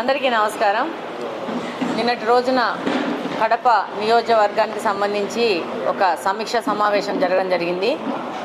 అందరికీ నమస్కారం. నిన్నటి రోజున కడప నియోజకవర్గానికి సంబంధించి ఒక సమీక్ష సమావేశం జరగడం జరిగింది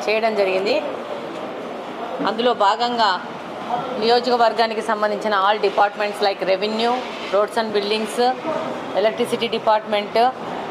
చేయడం జరిగింది. అందులో భాగంగా నియోజకవర్గానికి సంబంధించిన all departments like revenue roads and buildings electricity department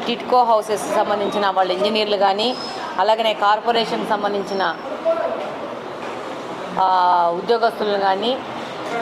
TIDCO houses సంబంధించిన వాళ్ళ ఇంజనీర్లు కానీ అలాగనే కార్పొరేషన్ సంబంధించిన ఉద్యోగస్తులను కానీ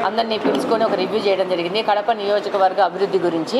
అందరినీ పిలుచుకొని ఒక రివ్యూ చేయడం జరిగింది. కడప నియోజకవర్గ అభివృద్ధి గురించి.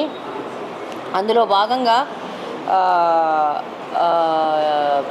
అందులో భాగంగా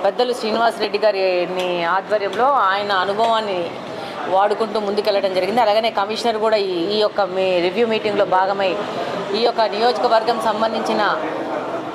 పెద్దలు శ్రీనివాస్ రెడ్డి గారిని ఆధ్వర్యంలో ఆయన అనుభవాన్ని వాడుకుంటూ ముందుకెళ్ళడం జరిగింది. అలాగనే కమిషనర్ కూడా ఈ ఈ యొక్క మీ రివ్యూ మీటింగ్లో భాగమై ఈ యొక్క నియోజకవర్గం సంబంధించిన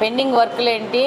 పెండింగ్ వర్క్లు ఏంటి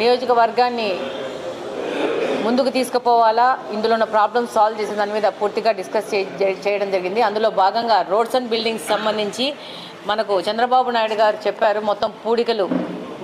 నియోజకవర్గాన్ని ముందుకు తీసుకుపోవాలా? ఇందులో ఉన్న ప్రాబ్లమ్స్ సాల్వ్ చేసే దాని మీద పూర్తిగా డిస్కస్ చేయడం జరిగింది. అందులో భాగంగా రోడ్స్ అండ్ బిల్డింగ్స్ సంబంధించి మనకు చంద్రబాబు నాయుడు గారు చెప్పారు మొత్తం పూడికలు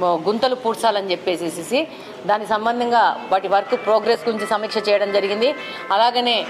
గుంతలు పూడ్చాలని చెప్పేసేసి దానికి సంబంధంగా వాటి వర్క్ ప్రోగ్రెస్ గురించి సమీక్ష చేయడం జరిగింది. అలాగనే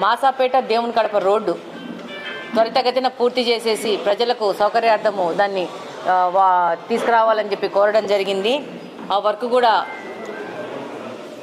మాసాపేట దేవుని కడప రోడ్డు త్వరితగతిన పూర్తి చేసేసి ప్రజలకు సౌకర్యార్థము దాన్ని వా- తీసుకురావాలని చెప్పి కోరడం జరిగింది. ఆ వర్క్ కూడా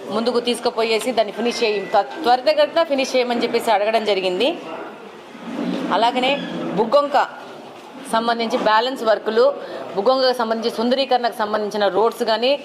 ముందుకు తీసుకుపోయేసి దాన్ని ఫినిష్ చేయి. త్వ- ఫినిష్ చేయమని చెప్పేసి అడగడం జరిగింది. అలాగనే బుగ్గొంక సంబంధించి బ్యాలెన్స్ వర్కులు బుగ్గొంకకు సంబంధించి సుందరీకరణకు సంబంధించిన రోడ్స్ కానీ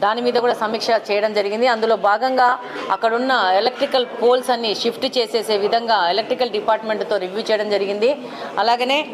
దాని మీద కూడా సమీక్ష చేయడం జరిగింది. అందులో భాగంగా అక్కడున్న ఎలక్ట్రికల్ పోల్స్ అన్ని షిఫ్ట్ చేసేసే విధంగా ఎలక్ట్రికల్ డిపార్ట్మెంట్తో రివ్యూ చేయడం జరిగింది. అలాగనే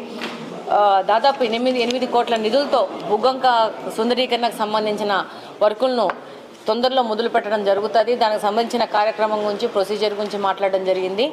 దాదాపు ఎనిమిది ఎనిమిది కోట్ల నిధులతో బుగ్గొంక సుందరీకరణకు సంబంధించిన వర్కులను తొందరలో మొదలు పెట్టడం జరుగుతుంది. దానికి సంబంధించిన కార్యక్రమం గురించి ప్రొసీజర్ గురించి మాట్లాడడం జరిగింది.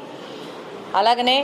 అలాగనే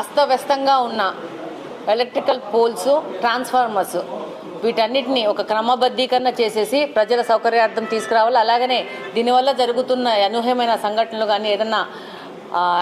అస్తవ్యస్తంగా ఉన్న ఎలక్ట్రికల్ పోల్స్ ట్రాన్స్ఫార్మర్స్ వీటన్నిటిని ఒక క్రమబద్ధీకరణ చేసేసి ప్రజల సౌకర్యార్థం తీసుకురావాలి. అలాగనే దీనివల్ల జరుగుతున్న అనూహ్యమైన సంఘటనలు కానీ ఏదన్నా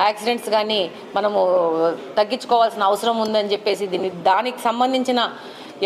యాక్సిడెంట్స్ కానీ మనము తగ్గించుకోవాల్సిన అవసరం ఉందని చెప్పేసి దీని దానికి సంబంధించిన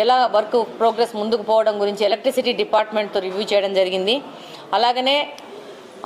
ఎలా వర్క్ ప్రోగ్రెస్ ముందుకు పోవడం గురించి ఎలక్ట్రిసిటీ డిపార్ట్మెంట్తో రివ్యూ చేయడం జరిగింది. అలాగనే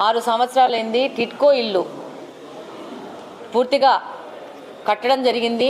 ఆరు సంవత్సరాలైంది టిట్కో ఇల్లు పూర్తిగా కట్టడం జరిగింది.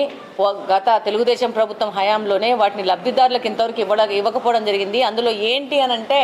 గత తెలుగుదేశం ప్రభుత్వం హయాంలోనే వాటిని లబ్ధిదారులకు ఇంతవరకు ఇవ్వడ ఇవ్వకపోవడం జరిగింది. అందులో ఏంటి అని అంటే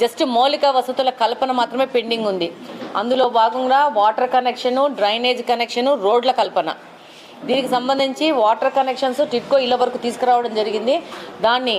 జస్ట్ మౌలిక వసతుల కల్పన మాత్రమే పెండింగ్ ఉంది. అందులో భాగంగా వాటర్ కనెక్షను డ్రైనేజ్ కనెక్షను రోడ్ల కల్పన. దీనికి సంబంధించి వాటర్ కనెక్షన్స్ టిట్కో ఇళ్ళ వరకు తీసుకురావడం జరిగింది. దాన్ని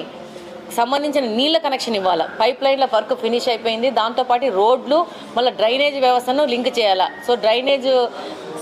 సంబంధించిన నీళ్ళ కనెక్షన్ ఇవ్వాలి. పైప్ లైన్ల వర్క్ ఫినిష్ అయిపోయింది. దాంతోపాటు రోడ్లు మళ్ళీ డ్రైనేజ్ వ్యవస్థను లింక్ చేయాలా. సో డ్రైనేజ్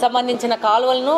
సంబంధించిన కాలువలను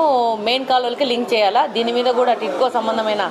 మెయిన్ కాలువలకి లింక్ చేయాలా. దీని మీద కూడా టిట్కో సంబంధమైన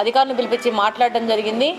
అధికారులను పిలిపించి మాట్లాడడం జరిగింది.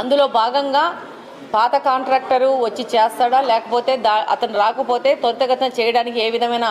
అందులో భాగంగా పాత కాంట్రాక్టరు వచ్చి చేస్తాడా? లేకపోతే దా అతను రాకపోతే త్వరితగతిన చేయడానికి ఏ విధమైన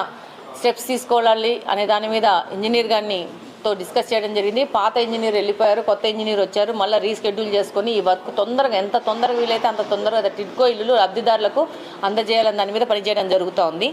స్టెప్స్ తీసుకోవాలి అనే దాని మీద ఇంజనీర్ గారిని తో డిస్కస్ చేయడం జరిగింది. పాత ఇంజనీర్ వెళ్ళిపోయారు కొత్త ఇంజనీర్ వచ్చారు మళ్ళీ రీస్కెడ్యూల్ చేసుకొని ఈ వర్క్ తొందరగా ఎంత తొందరగా వీలైతే అంత తొందరగా టిడ్కో ఇల్లులు లబ్ధిదారులకు అందజేయాలని దాని మీద పనిచేయడం జరుగుతూ ఉంది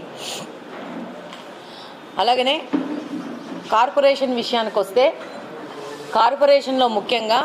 అలాగనే కార్పొరేషన్ విషయానికి వస్తే కార్పొరేషన్లో ముఖ్యంగా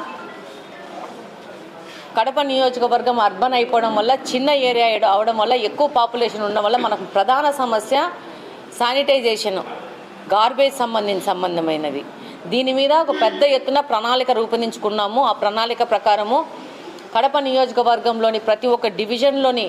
కడప నియోజకవర్గం అర్బన్ అయిపోవడం వల్ల చిన్న ఏరియా అవడం వల్ల ఎక్కువ పాపులేషన్ ఉండడం వల్ల మనకు ప్రధాన సమస్య శానిటైజేషన్. గార్బేజ్ సంబంధించి సంబంధమైనది. దీని మీద ఒక పెద్ద ఎత్తున ప్రణాళిక రూపొందించుకున్నాము. ఆ ప్రణాళిక ప్రకారము కడప నియోజకవర్గంలోని ప్రతి ఒక్క డివిజన్లోని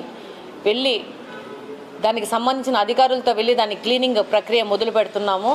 వెళ్ళి దానికి సంబంధించిన అధికారులతో వెళ్ళి దాని క్లీనింగ్ ప్రక్రియ మొదలు పెడుతున్నాము.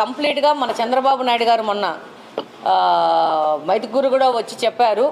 కంప్లీట్గా మన చంద్రబాబు నాయుడు గారు మొన్న మైదుగురు కూడా వచ్చి చెప్పారు.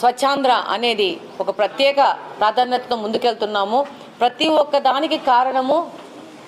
స్వచ్ఛాంధ్ర అనేది ఒక ప్రత్యేక ప్రాధాన్యతతో ముందుకెళ్తున్నాము. ప్రతి ఒక్క దానికి కారణము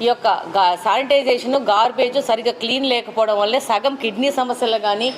ఈ యొక్క గా శానిటైజేషన్ గార్బేజ్ సరిగ్గా క్లీన్ లేకపోవడం వల్లే సగం కిడ్నీ సమస్యలు కానీ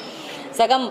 సగం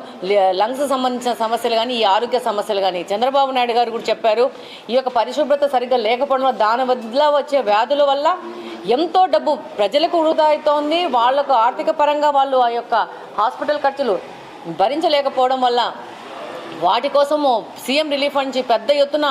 లంగ్స్ సంబంధించిన సమస్యలు కానీ ఈ ఆరోగ్య సమస్యలు కానీ చంద్రబాబు నాయుడు గారు కూడా చెప్పారు ఈ యొక్క పరిశుభ్రత సరిగ్గా లేకపోవడం వల్ల దాని వల్ల వచ్చే వ్యాధుల వల్ల ఎంతో డబ్బు ప్రజలకు వృధా అవుతోంది వాళ్ళకు ఆర్థిక పరంగా వాళ్ళు ఆ యొక్క హాస్పిటల్ ఖర్చులు భరించలేకపోవడం వల్ల వాటి కోసము సీఎం రిలీఫ్ నుంచి పెద్ద ఎత్తున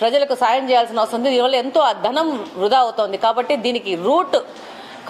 ప్రజలకు సాయం చేయాల్సిన అవసరం ఉంది. దీనివల్ల ఎంతో ధనం వృధా అవుతోంది. కాబట్టి దీనికి రూట్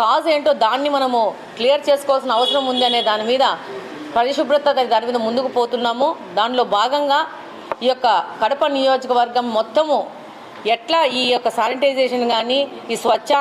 కాజ్ ఏంటో దాన్ని మనము క్లియర్ చేసుకోవాల్సిన అవసరం ఉంది అనే దాని మీద పరిశుభ్రత దాని మీద ముందుకు పోతున్నాము. దానిలో భాగంగా ఈ యొక్క కడప నియోజకవర్గం మొత్తము ఎట్లా ఈ యొక్క శానిటైజేషన్ కానీ ఈ స్వచ్ఛ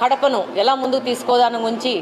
కడపను ఎలా ముందుకు తీసుకోదాని గురించి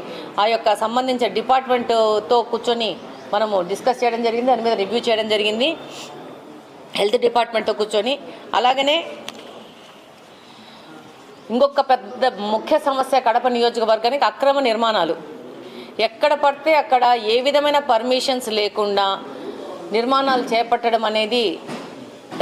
ఆ యొక్క సంబంధించిన డిపార్ట్మెంట్తో కూర్చొని మనము డిస్కస్ చేయడం జరిగింది. దాని మీద రివ్యూ చేయడం జరిగింది. హెల్త్ డిపార్ట్మెంట్తో కూర్చొని అలాగనే ఇంకొక పెద్ద ముఖ్య సమస్య కడప నియోజకవర్గానికి అక్రమ నిర్మాణాలు. ఎక్కడ పడితే అక్కడ ఏ విధమైన పర్మిషన్స్ లేకుండా నిర్మాణాలు చేపట్టడం అనేది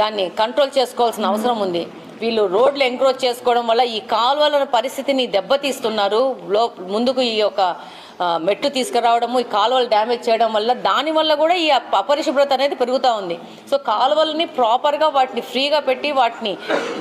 దాన్ని కంట్రోల్ చేసుకోవాల్సిన అవసరం ఉంది. వీళ్ళు రోడ్లు ఎంక్రోచ్ చేసుకోవడం వల్ల ఈ కాలువల పరిస్థితిని దెబ్బతీస్తున్నారు. లో ముందుకు ఈ యొక్క మెట్టు తీసుకురావడము ఈ కాలువలు డ్యామేజ్ చేయడం వల్ల దానివల్ల కూడా ఈ అపరిశుభ్రత అనేది పెరుగుతూ ఉంది. సో కాలువలని ప్రాపర్గా వాటిని ఫ్రీగా పెట్టి వాటిని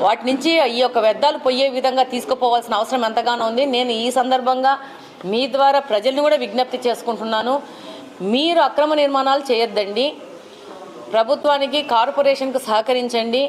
వాటి నుంచి ఈ యొక్క వ్యర్థాలు పోయే విధంగా తీసుకుపోవాల్సిన అవసరం ఎంతగానో ఉంది. నేను ఈ సందర్భంగా మీ ద్వారా ప్రజల్ని కూడా విజ్ఞప్తి చేసుకుంటున్నాను. మీరు అక్రమ నిర్మాణాలు చేయొద్దండి. ప్రభుత్వానికి కార్పొరేషన్కి సహకరించండి.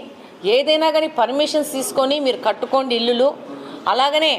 ఏదైనా కానీ పర్మిషన్స్ తీసుకొని మీరు కట్టుకోండి ఇల్లులు. అలాగనే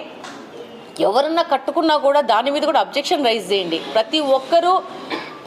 ఎవరన్నా కట్టుకున్నా కూడా దాని మీద కూడా అబ్జెక్షన్ రైజ్ చేయండి. ప్రతి ఒక్కరూ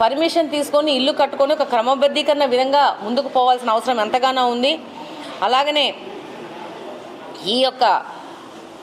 పర్మిషన్ తీసుకొని ఇల్లు కట్టుకొని ఒక క్రమబద్ధీకరణ విధంగా ముందుకు పోవాల్సిన అవసరం ఎంతగానో ఉంది. అలాగనే ఈ యొక్క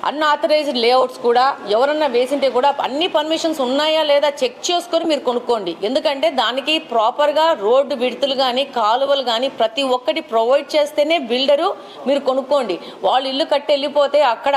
అన్ఆథరైజ్డ్ లేఅవుట్స్ కూడా ఎవరన్నా వేసింటే కూడా అన్ని పర్మిషన్స్ ఉన్నాయా లేదా చెక్ చేసుకొని మీరు కొనుక్కోండి. ఎందుకంటే దానికి ప్రాపర్గా రోడ్డు విడుతులు కానీ కాలువలు కానీ ప్రతి ఒక్కటి ప్రొవైడ్ చేస్తేనే బిల్డరు మీరు కొనుక్కోండి. వాళ్ళు ఇల్లు కట్టి వెళ్ళిపోతే అక్కడ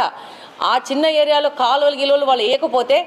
ఆ చిన్న ఏరియాలో కాలువలు గిలువలు వాళ్ళు వేయకపోతే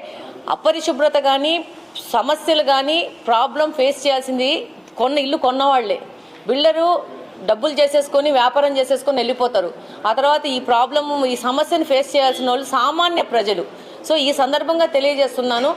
అపరిశుభ్రత కానీ సమస్యలు కానీ ప్రాబ్లం ఫేస్ చేయాల్సింది కొన్న ఇల్లు కొన్నవాళ్ళే బిల్డరు డబ్బులు చేసేసుకొని వ్యాపారం చేసేసుకొని వెళ్ళిపోతారు. ఆ తర్వాత ఈ ప్రాబ్లమ్ ఈ సమస్యను ఫేస్ చేయాల్సిన వాళ్ళు సామాన్య ప్రజలు. సో ఈ సందర్భంగా తెలియజేస్తున్నాను.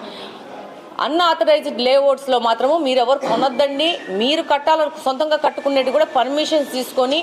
అన్ఆథరైజ్డ్ లేఅవుట్స్లో మాత్రము మీరు ఎవరు కొనొద్దండి. మీరు కట్టాలని సొంతంగా కట్టుకునేటి కూడా పర్మిషన్స్ తీసుకొని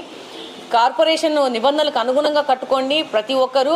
కార్పొరేషన్ నిబంధనలకు అనుగుణంగా కట్టుకోండి. ప్రతి ఒక్కరూ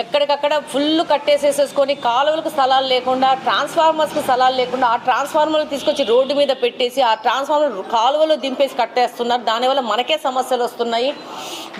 ఎక్కడికక్కడ ఫుల్ కట్టేసేసేసుకొని కాలువలకు స్థలాలు లేకుండా ట్రాన్స్ఫార్మర్స్కి స్థలాలు లేకుండా ఆ ట్రాన్స్ఫార్మర్లు తీసుకొచ్చి రోడ్డు మీద పెట్టేసి ఆ ట్రాన్స్ఫార్మర్ కాలువలో దింపేసి కట్టేస్తున్నారు. దానివల్ల మనకే సమస్యలు వస్తున్నాయి.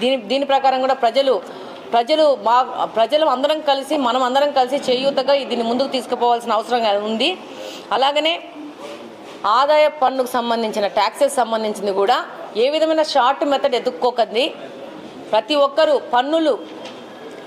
దీని దీని ప్రకారం కూడా ప్రజలు ప్రజలు మా ప్రజలు అందరం కలిసి మనం అందరం కలిసి చేయూతగా దీన్ని ముందుకు తీసుకుపోవాల్సిన అవసరం ఉంది. అలాగనే ఆదాయ పన్నుకు సంబంధించిన ట్యాక్సెస్ సంబంధించింది కూడా ఏ విధమైన షార్ట్ మెథడ్ ఎదుక్కోకండి. ప్రతి ఒక్కరూ పన్నులు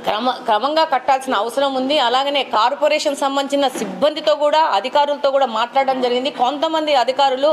క్రమ క్రమంగా కట్టాల్సిన అవసరం ఉంది. అలాగనే కార్పొరేషన్ సంబంధించిన సిబ్బందితో కూడా అధికారులతో కూడా మాట్లాడడం జరిగింది. కొంతమంది అధికారులు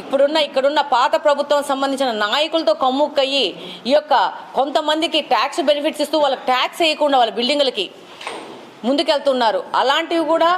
ఇప్పుడున్న ఇక్కడున్న పాత ప్రభుత్వం సంబంధించిన నాయకులతో కమ్ముక్కయ్యి ఈ యొక్క కొంతమందికి ట్యాక్స్ బెనిఫిట్స్ ఇస్తూ వాళ్ళకి ట్యాక్స్ వేయకుండా వాళ్ళ బిల్డింగులకి ముందుకెళ్తున్నారు. అలాంటివి కూడా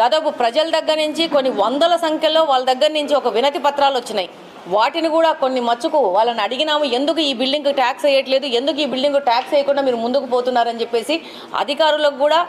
దాదాపు ప్రజల దగ్గర నుంచి కొన్ని వందల సంఖ్యలో వాళ్ళ దగ్గర నుంచి ఒక వినతి పత్రాలు వచ్చినాయి. వాటిని కూడా కొన్ని మచ్చుకు వాళ్ళని అడిగినాము ఎందుకు ఈ బిల్డింగ్ ట్యాక్స్ వేయట్లేదు ఎందుకు ఈ బిల్డింగ్ ట్యాక్స్ వేయకుండా మీరు ముందుకు పోతున్నారని చెప్పేసి అధికారులకు కూడా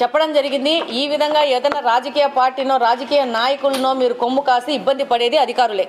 చెప్పడం జరిగింది. ఈ విధంగా ఏదైనా రాజకీయ పార్టీనో రాజకీయ నాయకులనో మీరు కొమ్ము కాసి ఇబ్బంది పడేది అధికారులే.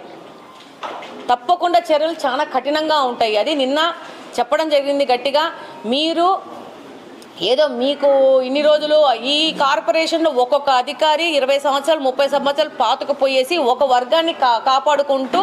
తప్పకుండా చర్యలు చాలా కఠినంగా ఉంటాయి. అది నిన్న చెప్పడం జరిగింది గట్టిగా. మీరు ఏదో మీకు ఇన్ని రోజులు ఈ కార్పొరేషన్లో ఒక్కొక్క అధికారి ఇరవై సంవత్సరాలు ముప్పై సంవత్సరాలు పాతుకుపోయేసి ఒక వర్గాన్ని కా కాపాడుకుంటూ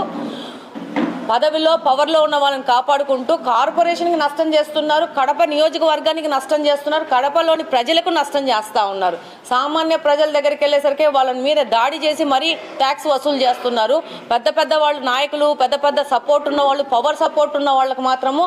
పదవిలో పవర్లో ఉన్న వాళ్ళని కాపాడుకుంటూ కార్పొరేషన్కి నష్టం చేస్తున్నారు కడప నియోజకవర్గానికి నష్టం చేస్తున్నారు కడపలోని ప్రజలకు నష్టం చేస్తూ ఉన్నారు. సామాన్య ప్రజల దగ్గరికి వెళ్ళేసరికి వాళ్ళని మీద దాడి చేసి మరీ ట్యాక్స్ వసూలు చేస్తున్నారు. పెద్ద పెద్ద వాళ్ళు నాయకులు పెద్ద పెద్ద సపోర్ట్ ఉన్న వాళ్ళు పవర్ సపోర్ట్ ఉన్న వాళ్ళకి మాత్రము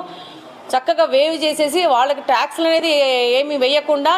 చక్కగా వేవ్ చేసేసి వాళ్ళకి ట్యాక్స్లు అనేది ఏమి వేయకుండా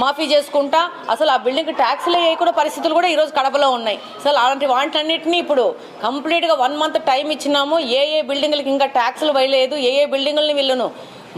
మాఫీ చేసుకుంటా అసలు ఆ బిల్డింగ్ ట్యాక్స్లే వేయకుండా పరిస్థితులు కూడా ఈరోజు కడపలో ఉన్నాయి. అసలు అలాంటి వాటిలన్నింటినీ ఇప్పుడు కంప్లీట్గా వన్ మంత్ టైం ఇచ్చినాము ఏ ఏ బిల్డింగ్లకి ఇంకా ట్యాక్స్లు వేయలేదు ఏ ఏ బిల్డింగులని వీళ్ళను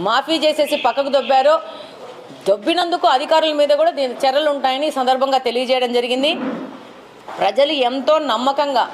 మాఫీ చేసేసి పక్కకు దొబ్బారో దొబ్బినందుకు అధికారుల మీద కూడా దీని చర్యలు ఉంటాయని సందర్భంగా తెలియజేయడం జరిగింది. ప్రజలు ఎంతో నమ్మకంగా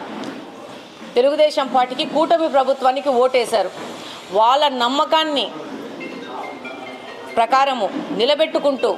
తెలుగుదేశం పార్టీకి కూటమి ప్రభుత్వానికి ఓటేశారు. వాళ్ళ నమ్మకాన్ని ప్రకారము నిలబెట్టుకుంటూ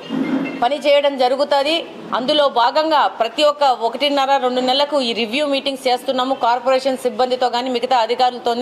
పని చేయడం జరుగుతుంది. అందులో భాగంగా ప్రతి ఒక్క ఒకటిన్నర రెండు నెలలకు ఈ రివ్యూ మీటింగ్స్ చేస్తున్నాము కార్పొరేషన్ సిబ్బందితో కానీ మిగతా అధికారులతో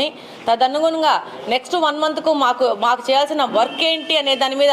తదనుగుణంగా నెక్స్ట్ వన్ మంత్కు మాకు మాకు చేయాల్సిన వర్క్ ఏంటి అనే దాని మీద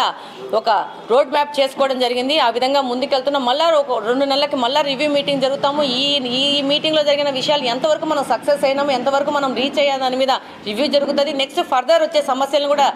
ఒక రోడ్ మ్యాప్ చేసుకోవడం జరిగింది. ఆ విధంగా ముందుకెళ్తున్నాం మళ్ళీ ఒక రెండు నెలలకి మళ్ళీ రివ్యూ మీటింగ్ జరుగుతాము. ఈ ఈ మీటింగ్లో జరిగిన విషయాలు ఎంతవరకు మనం సక్సెస్ అయినాము ఎంతవరకు మనం రీచ్ అయ్యా దాని మీద రివ్యూ జరుగుతుంది. నెక్స్ట్ ఫర్దర్ వచ్చే సమస్యలను కూడా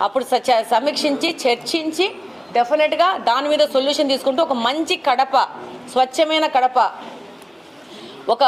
అప్పుడు స- సమీక్షించి చర్చించి డెఫినెట్గా దాని మీద సొల్యూషన్ తీసుకుంటూ ఒక మంచి కడప స్వచ్ఛమైన కడప ఒక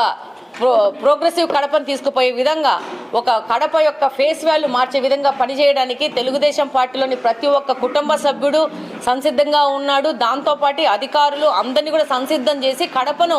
ప్రో ప్రోగ్రెసివ్ కడపను తీసుకుపోయే విధంగా ఒక కడప యొక్క ఫేస్ వాల్యూ మార్చే విధంగా పనిచేయడానికి తెలుగుదేశం పార్టీలోని ప్రతి ఒక్క కుటుంబ సభ్యుడు సంసిద్ధంగా ఉన్నాడు. దాంతోపాటు అధికారులు అందరినీ కూడా సంసిద్ధం చేసి కడపను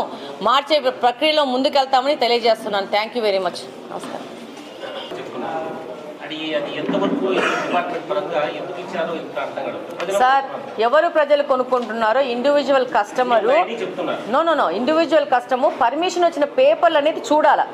మార్చే ప్రక్రియలో ముందుకెళ్తామని తెలియజేస్తున్నాను. థ్యాంక్ యూ వెరీ మచ్ నమస్కారం. సార్ ఎవరు ప్రజలు కొనుక్కుంటున్నారో individual customer no no no individual customer permission వచ్చిన పేపర్లు అనేది చూడాలా.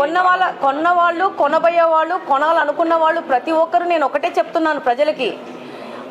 కొన్ని వాళ్ళ కొన్న వాళ్ళు కొనబోయే వాళ్ళు కొనాలనుకున్న వాళ్ళు ప్రతి ఒక్కరు నేను ఒకటే చెప్తున్నాను ప్రజలకి.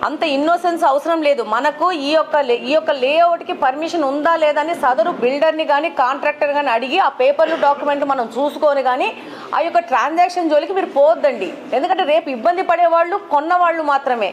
అంత ఇన్నోసెన్స్ అవసరం లేదు. మనకు ఈ యొక్క ఈ యొక్క లేఅవుట్కి పర్మిషన్ ఉందా లేదా అని సదరు బిల్డర్ని కానీ కాంట్రాక్టర్ కానీ అడిగి ఆ పేపర్లు డాక్యుమెంట్ మనం చూసుకొని కానీ ఆ యొక్క ట్రాన్సాక్షన్ జోలికి మీరు పోవద్దండి. ఎందుకంటే రేపు ఇబ్బంది పడేవాళ్ళు కొన్నవాళ్ళు మాత్రమే.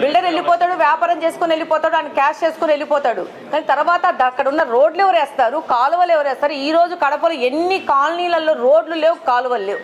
బిల్డర్ వెళ్ళిపోతాడు వ్యాపారం చేసుకొని వెళ్ళిపోతాడు ఆయన క్యాష్ చేసుకొని వెళ్ళిపోతాడు. కానీ తర్వాత అక్కడ ఉన్న రోడ్లు ఎవరు వేస్తారు? కాలువలు ఎవరు వేస్తారు? ఈ రోజు కడపలో ఎన్ని కాలనీలలో రోడ్లు లేవు కాలువలు లేవు.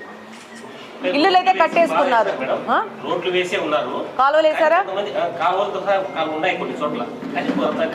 ఇల్లులు అయితే కట్టేసుకున్నారు. మేడం, ఆ? రోడ్లు వేసే ఉన్నారు. కాలువలు వేసారా?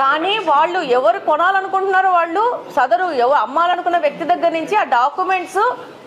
కానీ వాళ్ళు ఎవరు కొనాలనుకుంటున్నారో వాళ్ళు సదరు ఎవరు అమ్మాలనుకున్న వ్యక్తి దగ్గర నుంచి ఆ డాక్యుమెంట్స్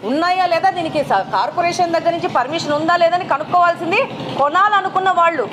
ఉన్నాయా లేదా దీనికి కార్పొరేషన్ దగ్గర నుంచి పర్మిషన్ ఉందా లేదా అని కనుక్కోవాల్సింది కొనాలనుకున్న వాళ్ళు.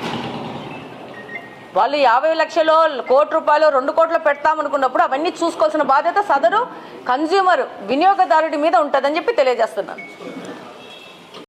వాళ్ళు యాభై లక్షలు కోటి రూపాయలు రెండు కోట్లు పెడతామనుకున్నప్పుడు అవన్నీ చూసుకోవాల్సిన బాధ్యత సదరు కన్జ్యూమర్ వినియోగదారుడి మీద ఉంటుందని చెప్పి తెలియజేస్తున్నాను